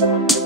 Bye.